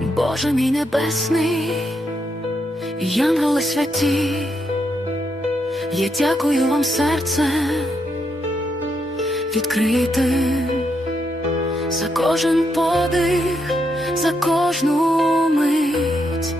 Боже мій небесний, янголи святі, я дякую вам серце відкритим за кожен подих, за кожну мить,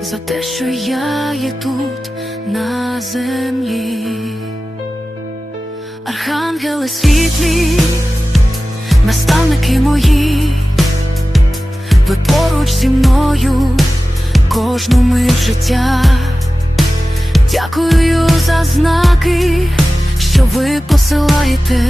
за те, що я є тут на землі. Архангели світлі, наставники мої, ви поруч зі мною кожну мить життя. Дякую за знаки, що ви посилаєте,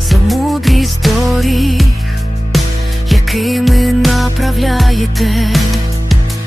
за мудрість доріг, якими направляєте.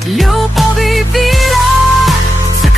Любов і віра це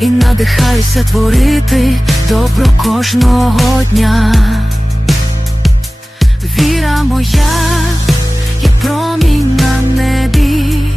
і надихаюся творити добро кожного дня. Віра моя, як промінь на небі,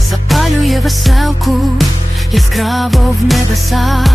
запалює веселку яскраво в небесах.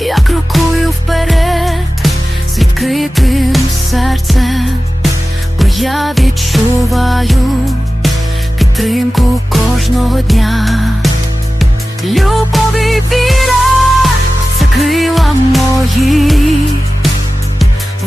Я крокую вперед з відкритим серцем, бо я відчуваю підтримку кожного дня. Любов і віра це крила мої,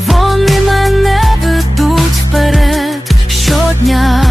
вони мене ведуть вперед щодня.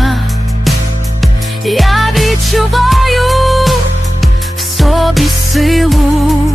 Я відчуваю в собі силу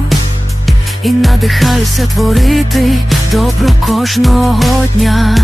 і надихаюся творити добро кожного дня.